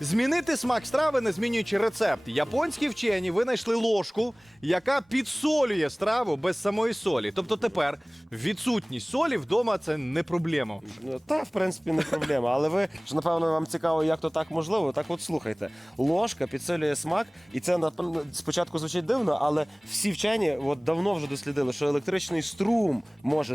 Змінити смак страви, не змінюючи рецепт. Японські вчені винайшли ложку, яка підсолює страву без самої солі. Тобто тепер відсутність солі вдома це не проблема. Ну, Та, в принципі, не проблема. Але ви ж, напевно, вам цікаво, як то так можливо. Так от слухайте, ложка підсилює смак, і це напевно, спочатку звучить дивно, але всі вчені от давно вже дослідили, що електричний струм може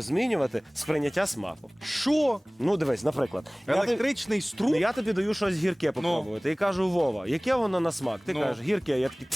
змінювати сприйняття смаку. Що? Ну, дивись, наприклад, я, тобі- Електричний струм? ну, я тобі даю щось гірке попробувати. І кажу, Вова, яке воно на смак? Ти Ну. кажеш, гірке, я такий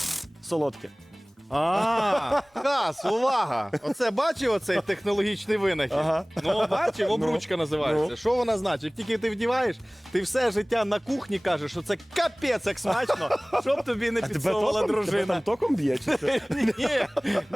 солодке. А, Хас, увага! Оце бачив оцей технологічний винахід? Ага. Ну, бачив, обручка називається. Ну. Що вона значить? Як тільки ти вдіваєш, ти все життя на кухні кажеш, що це капець як смачно, щоб тобі не підсовувала тебе дружина. там током б'є? чи що? Ні,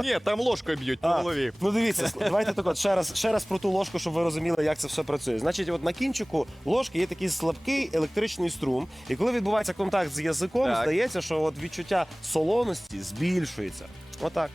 ні, там ложкою б'ють по А, голові. Ну дивіться, давайте так от ще раз, ще раз про ту ложку, щоб ви розуміли, як це все працює. Значить, от на кінчику ложки є такий слабкий електричний струм, і коли відбувається контакт з язиком, Так. здається, що от відчуття солоності збільшується. Отак.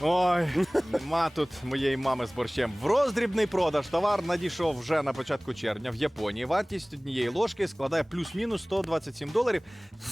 Ой, нема тут моєї мами з борщем. В роздрібний продаж товар надійшов вже на початку червня в Японії. Вартість однієї ложки складає плюс-мінус 127 доларів.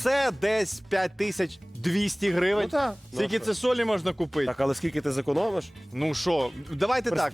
Це десь 5200 гривень. Ну, так. Скільки Ну, це солі можна купити? Так, але скільки ти зекономиш? Ну що, давайте так.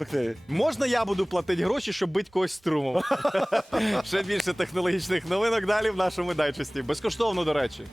Можна я буду платити гроші, щоб бити когось струмом? Ще більше технологічних новинок далі в нашому дайчесті. Безкоштовно, до речі.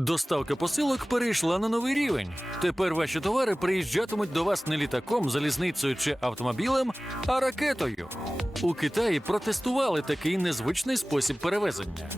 Доставка посилок перейшла на новий рівень. Тепер ваші товари приїжджатимуть до вас не літаком, залізницею чи автомобілем, а ракетою. У Китаї протестували такий незвичний спосіб перевезення.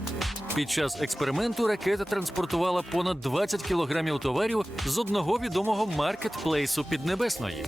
Під час експерименту ракета транспортувала понад 20 кілограмів товарів з одного відомого маркетплейсу Піднебесної.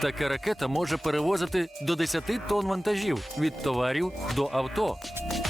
Така ракета може перевозити до 10 тонн вантажів від товарів до авто.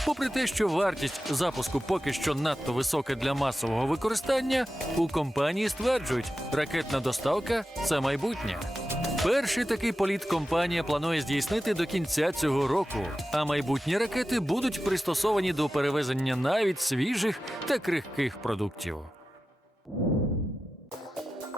Попри те, що вартість запуску поки що надто висока для масового використання, у компанії стверджують, ракетна доставка це майбутнє. Перший такий політ компанія планує здійснити до кінця цього року, а майбутні ракети будуть пристосовані до перевезення навіть свіжих та крихких продуктів.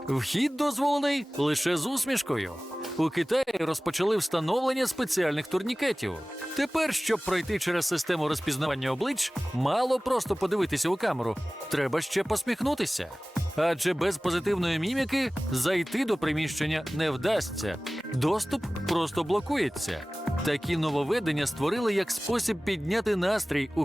Вхід дозволений лише з усмішкою. У Китаї розпочали встановлення спеціальних турнікетів. Тепер, щоб пройти через систему розпізнавання облич, мало просто подивитися у камеру. Треба ще посміхнутися. Адже без позитивної міміки зайти до приміщення не вдасться. Доступ просто блокується. Такі нововведення створили як спосіб підняти настрій у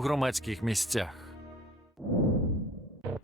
громадських місцях.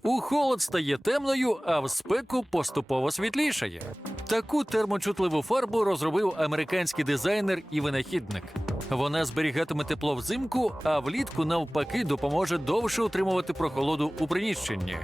У холод стає темною, а в спеку поступово світлішає. Таку термочутливу фарбу розробив американський дизайнер і винахідник. Вона зберігатиме тепло взимку, а влітку навпаки допоможе довше утримувати прохолоду у приміщенні.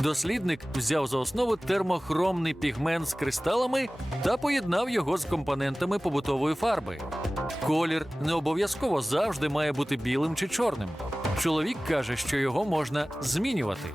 Дослідник взяв за основу термохромний пігмент з кристалами та поєднав його з компонентами побутової фарби. Колір не обов'язково завжди має бути білим чи чорним. Чоловік каже, що його можна змінювати.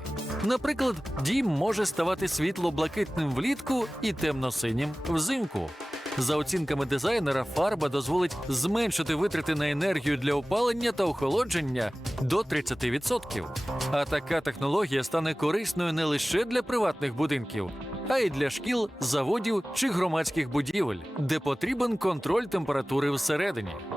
Наприклад, дім може ставати світло-блакитним влітку і темно-синім взимку. За оцінками дизайнера, фарба дозволить зменшити витрати на енергію для опалення та охолодження до 30%. А така технологія стане корисною не лише для приватних будинків, а й для шкіл, заводів чи громадських будівель, де потрібен контроль температури всередині.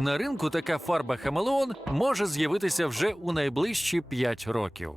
На ринку така фарба хамелеон може з'явитися вже у найближчі 5 років.